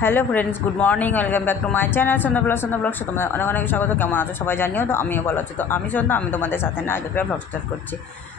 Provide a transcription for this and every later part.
Hello friends, good morning, welcome back to my channel Sandhya blog Sandhya blog তোমাদের অনেক অনেক স্বাগত। কেমন আছো সবাই জানিও? তো আমিও ভালো আছি। তো আমি সন্ধ্যা, আমি তোমাদের সাথে না, আগে ব্লগ স্টার্ট করছি।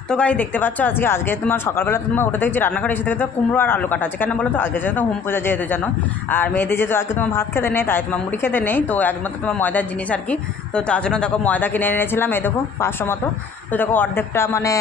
তো গাই দেখতে পাচ্ছ আজকে আজকে তোমার সকালবেলা তোমার ওটা দেখছি রান্নাঘরে এসে থেকে তো কুমড়ো আর আলু কাটা আছে। কেন বলো তো? আজকে যেহেতু হোম পূজা, যেহেতু জানো। আর মেয়েদের যেহেতু আজকে তোমার ভাত খেতে নেই, তাই তোমার মুড়ি খেতে নেই। তো একমাত্র তোমার ময়দার জিনিস আর কি। তো তার জন্য দেখো ময়দা কিনে এনেছিলাম, এই দেখো পাঁচশো মতো। তো দেখো অর্ধেকটা মানে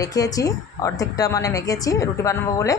রেখেছি, অর্ধেকটা মানে মেখেছি, রুটি বানাবো বলে।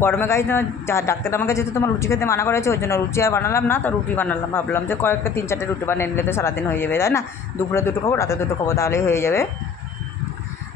গরমে গাছ যা ডাক্তার আমাকে যেহেতু তোমার লুচি খেতে মানা করেছে, ওই জন্য লুচি আর বানালাম না, তো রুটি বানালাম। ভাবলাম যে কয়েকটা, তিন চারটে রুটি বানিয়ে নিলে তো সারাদিন হয়ে যাবে, তাই না? দুপুরে দুটো খাব, রাতে দুটো খাব, তাহলেই হয়ে যাবে।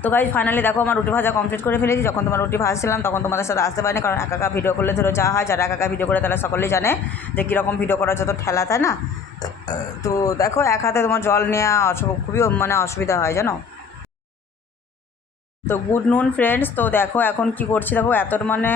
তো গাইজ ফাইনালি দেখো আমার রুটি ভাজা কমপ্লিট করে ফেলেছি। যখন তোমার রুটি ভাজছিলাম, তখন তোমাদের সাথে আসতে পারিনি, কারণ একা ভিডিও করলে ধরো যা হয়, যারা একা ভিডিও করে তারা সকলেই জানে যে কীরকম ভিডিও করার যত ঠেলা, তাই না? তো দেখো, এক হাতে তোমার জল নেওয়া খুবই মানে অসুবিধা হয়, জানো? তো গুড নুন ফ্রেন্ডস, তো দেখো এখন কি করছি, দেখো এত মানে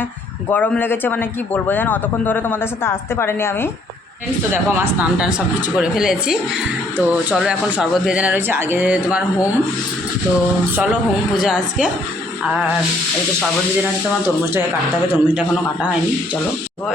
গরম লেগেছে মানে কি বলব জানো, অতক্ষণ ধরে তোমাদের সাথে আসতে পারিনি আমি। ফ্রেন্ডস তো দেখো আমার স্নান টান সব কিছু করে ফেলেছি। তো চলো এখন শরবত ভেজানো রয়েছে, আগে তোমার হোম। তো চলো হোম পূজা আজকে। আর এই তো শরবত ভিজে আছে তোমার তরমুজটাকে কাটতে হবে, তরমুজটা এখনও কাটা হয়নি। চলো।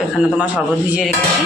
এখানে তোমার শরবত ভিজিয়ে রেখেছি।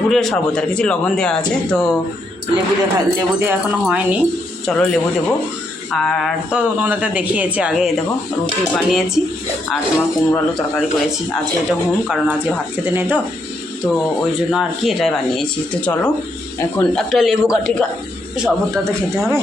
গুড়ের শরবত, আর কিছু লবণ দেওয়া আছে। তো লেবু দেখা, লেবু দেওয়া এখনও হয়নি। চলো লেবু দেবো। আর তো তোমাদের দেখিয়েছি আগে দেখো, রুটি বানিয়েছি আর তোমার কুমড়ো আলু তরকারি করেছি। আজকে এটা হোম কারণ আজকে ভাত খেতে নেই তো। তো ওই জন্য আর কি এটাই বানিয়েছি। তো চলো, এখন একটা লেবু কাটি শরবতটা তো খেতে হবে।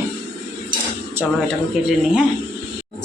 চলো এটাকে কেটে নিই হ্যাঁ?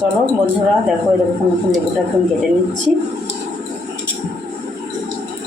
চলো বন্ধুরা, দেখো এখন লেবুটা এখন কেটে নিচ্ছি।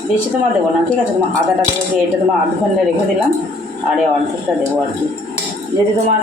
বেশি তোমার দেবো না, ঠিক আছে? তোমার আদাটা দিয়ে এটা তোমার আধ ঘণ্টা রেখে দিলাম, আর এই অর্ধেকটা দেবো আর কি। যদি তোমার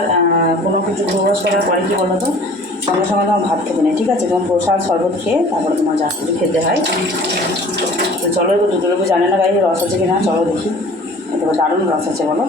কোনো কিছু উপবাস করার পরে কী বলো তো সঙ্গে সঙ্গে তোমার ভাত খেতে নেই, ঠিক আছে? তোমার প্রসাদ শরবত খেয়ে তারপরে তোমার যা কিছু খেতে হয়। তো চলো এবার দুটো উপর জানে না গাড়ি রস আছে কি না চলো দেখি। এটা দারুণ রস আছে বলো।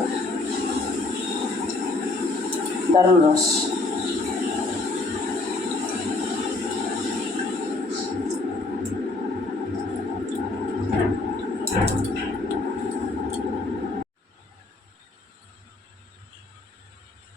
দারুণ রস।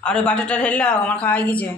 আর ওই বাটাটা ঢেললাম আমার খাওয়াই গেছে।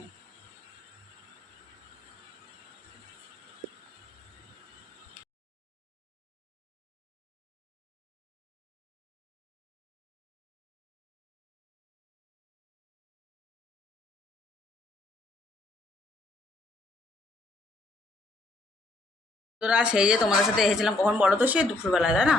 তোরা সেই যে তোমাদের সাথে এসেছিলাম কখন বলো তো, সেই দুপুরবেলায়, তাই না?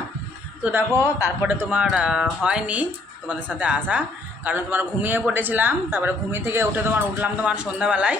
তো দেখো, তারপরে তোমার হয়নি। তোমাদের সাথে আসা। কারণ তোমার ঘুমিয়ে পড়েছিলাম, তারপরে ঘুমিয়ে থেকে উঠে তোমার উঠলাম তোমার সন্ধ্যাবেলায়।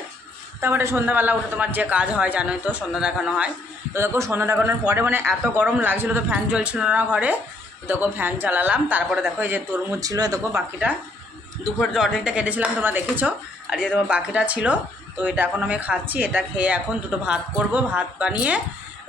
তারপরে সন্ধ্যাবেলা উঠে তোমার যে কাজ হয়, জানোই তো সন্ধ্যা দেখানো হয়। তো দেখো সন্ধ্যা দেখানোর পরে মানে এত গরম লাগছিল তো ফ্যান চলছিল না ঘরে। তো দেখো ফ্যান চালালাম, তারপরে দেখো এই যে তরমুজ ছিল, দেখো বাকিটা। দুপুরের যে অর্ধেকটা কেটেছিলাম, তোমরা দেখেছ। আর যে তোমার বাকিটা ছিল, তো এটা এখন আমি খাচ্ছি, এটা খেয়ে এখন দুটো ভাত করব, ভাত বানিয়ে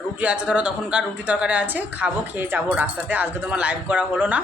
রুটি আছে, ধরো তখনকার রুটি তরকারি আছে, খাব, খেয়ে যাব রাস্তাতে। আজকে তোমার লাইভ করা হলো না।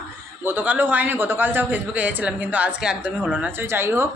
গতকালও হয়নি, গতকাল যাও ফেসবুকে এসেছিলাম কিন্তু আজকে একদমই হলো না। তো যাই হোক,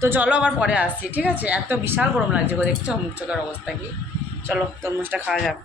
তো চলো আবার পরে আসছি, ঠিক আছে? এত বিশাল গরম লাগছে গো, দেখছ মুখ চোখের অবস্থা কি? চলো, তরমুজটা খাওয়া যাক।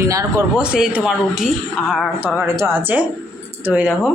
ডিনার করব, সেই তোমার রুটি আর তরকারি তো আছে। তো এই দেখো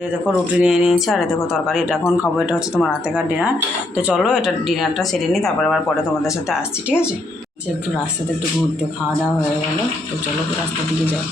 দেখো রুটি নিয়ে নিয়েছি, আর দেখো তরকারি, এটা এখন খাব, এটা হচ্ছে তোমার রাতেকার ডিনার তো চলো, এটা ডিনারটা সেরে নিই, তারপরে আবার পরে তোমাদের সাথে আসছি, ঠিক আছে? সে একটু রাস্তাতে একটু ঘুরতে, খাওয়া দাওয়া হয়ে গেলো, তো চলো রাস্তার দিকে যাও